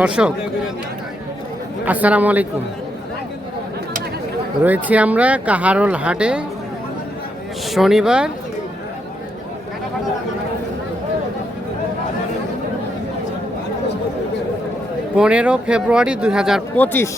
দর্শক, আসসালামু আলাইকুম। রয়েছি আমরা কাহারোল হাটে। শনিবার পনেরো ফেব্রুয়ারি দুই হাজার পঁচিশ।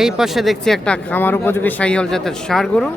এই পাশে দেখছি একটা খামার উপযোগী শাহিহল জাতের সার গরু।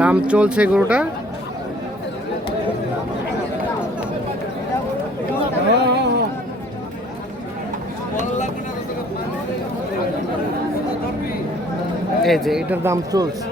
দাম চলছে গরুটা এই যে এটার দাম চলছে।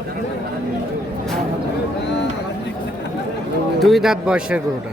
দুই দাঁত বয়সের গরুটা।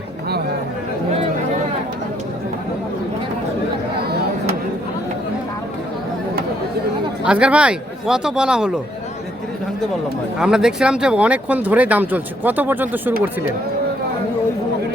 আজকার ভাই কত বলা হলো? আমরা দেখছিলাম যে অনেকক্ষণ ধরে দাম চলছে। কত পর্যন্ত শুরু করছিলেন?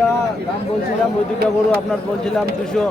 গরুগুলা দাম বলছিলাম ওই দুটা গরু আপনার বলছিলাম দুশো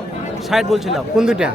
ষাট বলছিলাম। কোন দুইটা?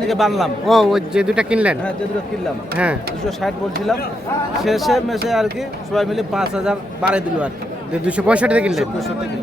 থেকে বানলাম। ও ওই যে দুইটা কিনলেন? হ্যাঁ যে দুটো কিনলাম। হ্যাঁ। দুশো ষাট বলছিলাম। শেষে মেশে আর কি সবাই মিলে পাঁচ হাজার বাড়াই দিল আর কি। দুশো পঁয়ষট্টিতে কিনলেন?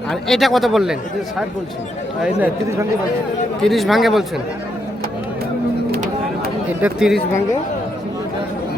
আর এটা কত বললেন? ষাট বলছি আর এই না তিরিশ ভাঙতে বলছি। তিরিশ ভাঙে বলছেন। এটা তিরিশ ভাঙে।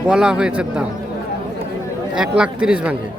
বলা হয়েছে দাম। এক লাখ তিরিশ ভাঙে।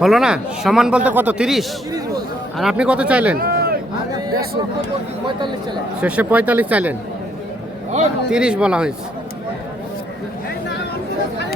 হলো না? সমান বলতে কত? তিরিশ? আর আপনি কত চাইলেন? শেষে পঁয়তাল্লিশ চাইলেন। তিরিশ বলা হয়েছে।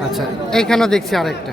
আচ্ছা এইখানেও দেখছি আরেকটা।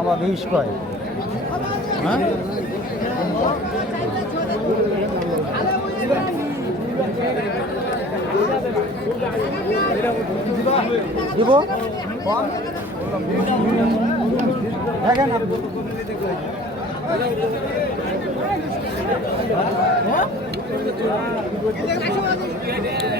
আমার বিশ কয় হ্যাঁ দিব দেখেন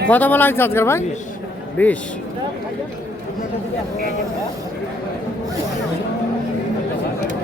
কত বলা হয়েছে আজকের ভাই? বিশ।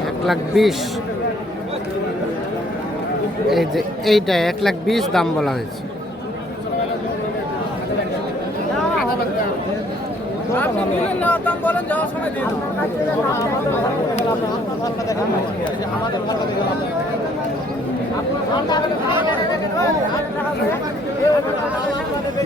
এক লাখ বিশ। এই যে এইটা এক লাখ বিশ দাম বলা হয়েছে।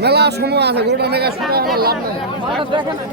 মেলা সময় আছে গরুটা মেঘা শুরু হওয়ার লাভ নাই।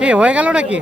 কি হয়ে গেল নাকি?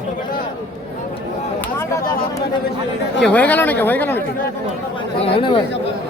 কি হয়ে গেল নাকি হয়ে গেল নাকি?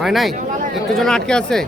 হয় নাই? একটু জন আটকে আছে।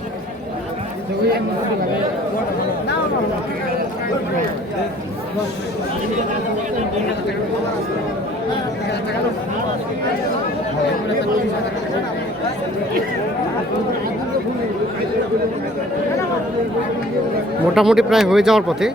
মোটামুটি প্রায় হয়ে যাওয়ার পথে।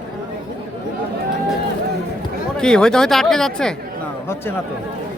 কি হইতে হয়তো আটকে যাচ্ছে? না হচ্ছে না তো।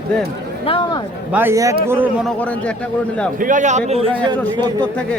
দেন। ভাই এক গরু মনে করেন যে একটা গরু নিলাম। ঠিক আছে আপনি একশো সত্তর থেকে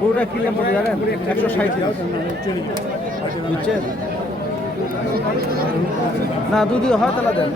গরুটা কিনলাম কত জানেন? একশো ষাট বুঝছেন? না যদি হয় তাহলে দেন।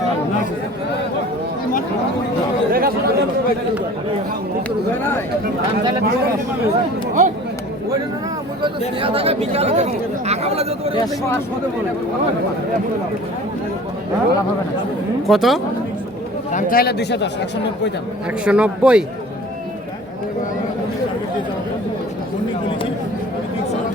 কত? দাম চাইলে দুইশো দশ একশো নব্বই দাম। একশো নব্বই।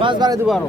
পাঁচ বারে দেবো আরও।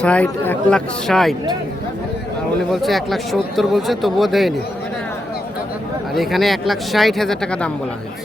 ষাট, এক লাখ ষাট। আর উনি বলছে এক লাখ সত্তর বলছে, তবুও দেয়নি। আর এখানে এক লাখ ষাট হাজার টাকা দাম বলা হয়েছে।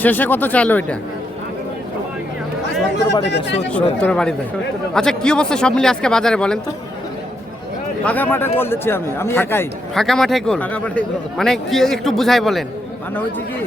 শেষে কত চাইলো ওইটা সত্তর বাড়ি দেয় সত্তর। সত্তর বাড়ি দেয় আচ্ছা কি অবস্থা সব মিলে আজকে বাজারে বলেন তো? ফাঁকা মাঠে গোল দিচ্ছি আমি আমি একাই। ফাঁকা মাঠে গোল? ফাঁকা মাঠে গোল। মানে কি একটু বুঝাই বলেন। মানে হচ্ছে কি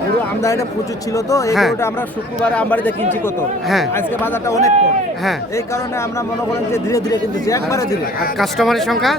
পুরো আমদানিটা প্রচুর ছিল তো এই হ্যাঁ। গরুটা আমরা শুক্রবারে আমবাড়িতে কিনছি কত? হ্যাঁ। আজকে বাজারটা অনেক কম। হ্যাঁ। এই কারণে আমরা মনে করেন যে ধীরে ধীরে কিনতেছি একবারে ধীরে। আর কাস্টমারের সংখ্যা?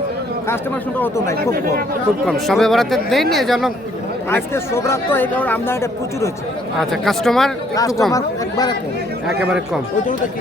কাস্টমার সংখ্যা অত নাই খুব কম। খুব কম। সবে বরাতে দেন এই জন্য আজকে সবরাত তো এই কারণে আমদানিটা প্রচুর হয়েছে। আচ্ছা কাস্টমার একটু কম? একবারে কম। একেবারে কম।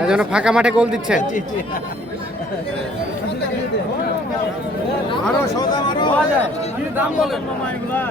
এই জন্য ফাঁকা মাঠে গোল দিচ্ছেন জি, জি। আরও সদা আরও। কি দাম বলেন? মামা এগুলা।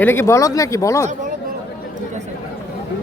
এলে কি বলদ নাকি? বলদ?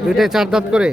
দুইটাই চার দাঁত করে।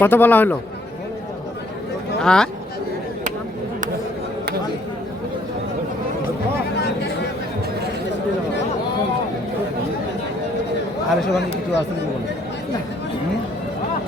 কত বলা হলো? আর আড়াইশো ভাঙি কিছু আছে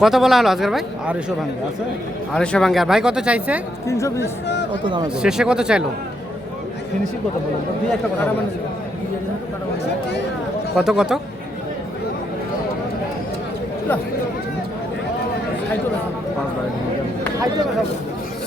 কত বলা হলো আজকের ভাই? আড়াইশো ভাঙি আছে। আড়াইশো ভাঙ্গে আর ভাই কত চাইছে? তিনশো বিশ কত দাম শেষে কত চাইলো? ফিনিশিং কত বলেন দুই একটা কথা কত কত?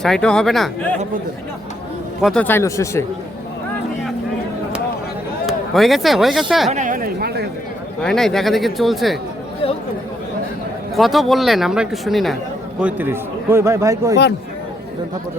সাইটও হবে না? কত চাইলো শেষে? হয়ে গেছে হয়ে গেছে? হয় নাই দেখা দেখি চলছে। কত বললেন? আমরা একটু শুনি না। পঁয়ত্রিশ। কই ভাই ভাই কই? দেন থাপ্পড়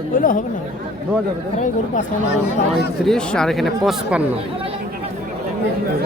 পঁয়ত্রিশ আর এখানে পঁচপান্ন।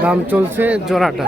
দাম চলছে জোড়াটা।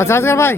আচ্ছা আজকের ভাই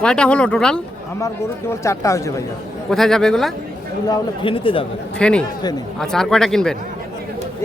কয়টা হলো টোটাল? আমার গরু কেবল চারটা হয়েছে ভাইয়া। কোথায় যাবে এগুলা? এগুলো হলে ফেনিতে যাবে। ফেনি? ফেনি। আচ্ছা আর কয়টা কিনবেন?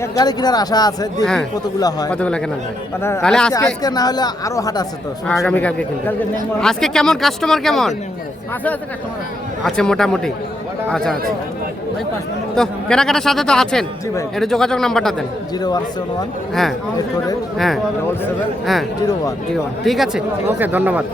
এক গাড়ি কেনার আশা আছে দেখি হ্যাঁ। কতগুলো হয়। কতগুলো কেনা যায়? মানে তাহলে আজকে আজকে- না হলে আরও হাট আছে তো। আগামীকালকে কিনবেন। কালকে আজকে কেমন? কাস্টমার কেমন? আছে আছে কাস্টমার আছে। মোটামুটি। আচ্ছা আচ্ছা। তো কেনাকাটার সাথে তো আছেন? জি ভাই। এটা যোগাযোগ নাম্বারটা দেন। জিরো ওয়ান সেভেন ওয়ান হ্যাঁ। হ্যাঁ। হ্যাঁ। জিরো ওয়ান জি ওয়ান। ঠিক আছে। ওকে ধন্যবাদ।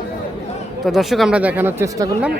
তো দর্শক, আমরা দেখানোর চেষ্টা করলাম।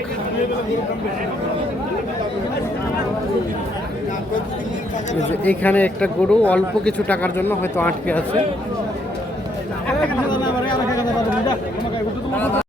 এখানে একটা গরু, অল্প কিছু টাকার জন্য হয়তো আটকে আছে।